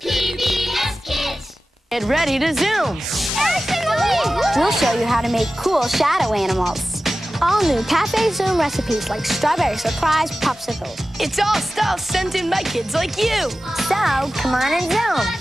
PBS Kids. Get ready to zoom. We'll show you how to make cool shadow animals. All new Cafe Zoom recipes like strawberry surprise popsicles. It's all stuff sent in by kids like you. So, come on and zoom.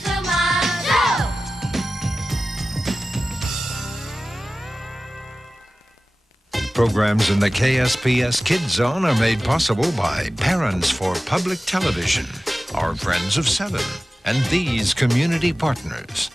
Programs in the KSPS Kids Zone are made possible by Parents for Public Television, our Friends of Seven, and these community partners.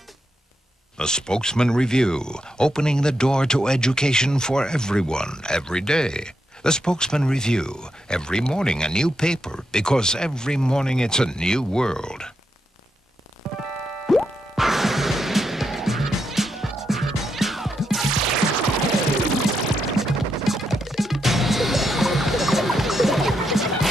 The Spokesman Review, opening the door to education for everyone, every day. The Spokesman Review, every morning a new paper, because every morning it's a new world.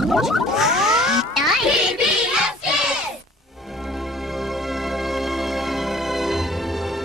PBS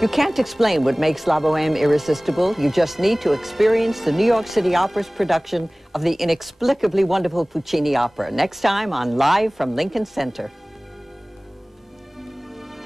You can't explain what makes La Boheme irresistible. You just need to experience the New York City Opera's production of the inexplicably wonderful Puccini opera. Next time on Live from Lincoln Center.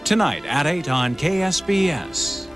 Tonight at 8 on KSPS.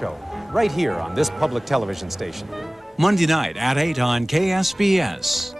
Show right here on this public television station. Monday night at 8 on KSPS.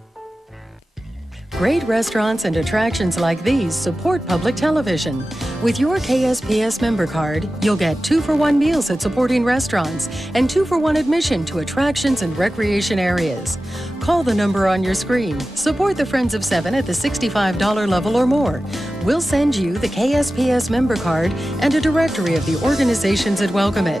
Great restaurants and attractions like these support public television. With your KSPS member card, you'll get two for one meals at supporting restaurants and two for one admission to attractions and recreation areas. Call the number on your screen. Support the Friends of Seven at the $65 level or more. We'll send you the KSPS member card and a directory of the organizations that welcome it.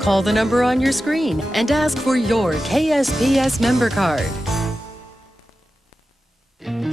Call the number on your screen and ask for your KSPS member card.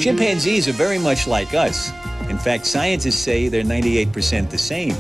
Chimpanzees are very much like us. In fact, scientists say they're 98% the same.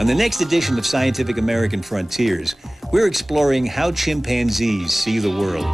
On the next edition of Scientific American Frontiers, we're exploring how chimpanzees see the world.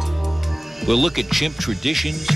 We'll look at chimp traditions,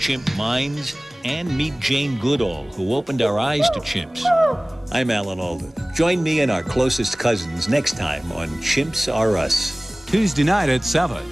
chimp minds, and meet Jane Goodall, who opened our eyes to chimps. I'm Alan Alda. Join me and our closest cousins next time on Chimps R Us. Tuesday night at 7.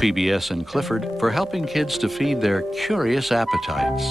PBS and Clifford for helping kids to feed their curious appetites.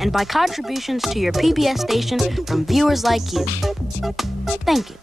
and by contributions to your PBS station from viewers like you. Thank you.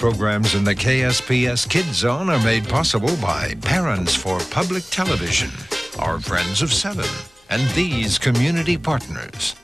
Programs in the KSPS Kids Zone are made possible by Parents for Public Television, our Friends of Seven, and these community partners.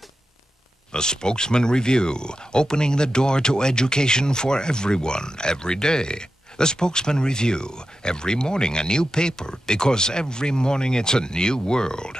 The Spokesman Review, opening the door to education for everyone, every day. The Spokesman Review, every morning a new paper, because every morning it's a new world.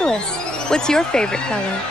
Nicholas. What's your favorite color?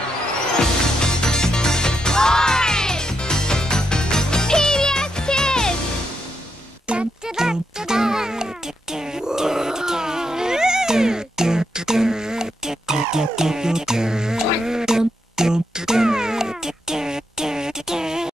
Orange! PBS Kids!